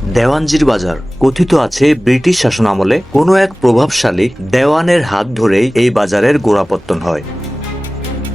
দেওয়ানজির বাজার কথিত আছে, ব্রিটিশ শাসনামলে কোনো এক প্রভাবশালী দেওয়ানের হাত ধরেই এই বাজারের গোড়াপত্তন হয়।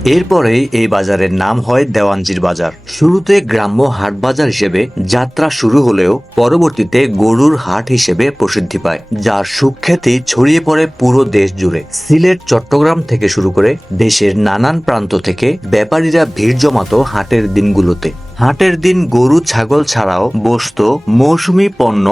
এরপরেই এই বাজারের নাম হয় দেওয়ানজির বাজার। শুরুতে গ্রাম্য হাট বাজার হিসেবে যাত্রা শুরু হলেও পরবর্তীতে গরুর হাট হিসেবে প্রসিদ্ধি পায়, যার সুখ্যাতি ছড়িয়ে পড়ে পুরো দেশ জুড়ে। সিলেট, চট্টগ্রাম থেকে শুরু করে দেশের নানান প্রান্ত থেকে ব্যাপারীরা ভিড় জমাতো হাটের দিনগুলোতে। হাটের দিন গরু, ছাগল ছাড়াও বসত, মৌসুমী পণ্য,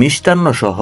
মিষ্টান্ন সহ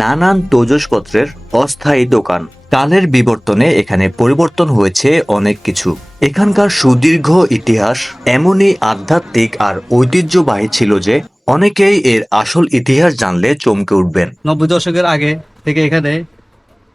নানান তোজসপত্রের অস্থায়ী দোকান। কালের বিবর্তনে এখানে পরিবর্তন হয়েছে অনেক কিছু। এখানকার সুদীর্ঘ ইতিহাস এমনই আধ্যাত্মিক আর ঐতিহ্যবাহী ছিল যে অনেকেই এর আসল ইতিহাস জানলে চমকে উঠবেন। নব্বই দশকের আগে থেকে এখানে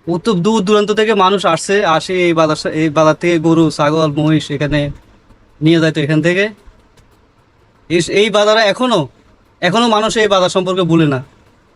কত দূর দূরান্ত থেকে মানুষ আসছে, আসে এই বাজার এই বাজার থেকে গরু, ছাগল, মহিষ এখানে নিয়ে যায় তো এখান থেকে। এই- বাজারে এখনও? এখনও মানুষ এই বাজার সম্পর্কে ভুলে না।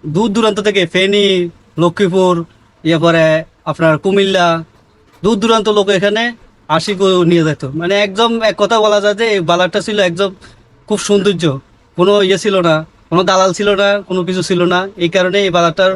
দূর দূরান্ত থেকে ফেনী, লক্ষ্মীপুর ইয়ে পরে আপনার কুমিল্লা, দূর দূরান্ত লোক এখানে গরু নিয়ে যেত। মানে একদম এক কথা বলা যায় যে এই বাজারটা ছিল একদম খুব সৌন্দর্য। কোনো ইয়ে ছিল না, কোনো দালাল ছিল না, কোনো কিছু ছিল না। এই কারণে এই বাজারটার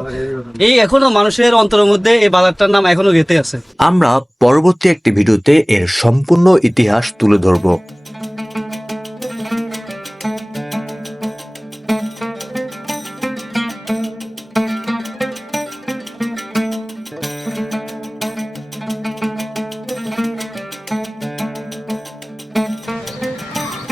এই এখনও মানুষের অন্তরের মধ্যে এই বাজারটার নাম এখনও গেতে আছে। আমরা পরবর্তী একটি ভিডিওতে এর সম্পূর্ণ ইতিহাস তুলে ধরব।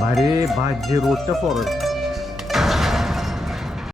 বাইরে বাইর যে রোদটা পড়ে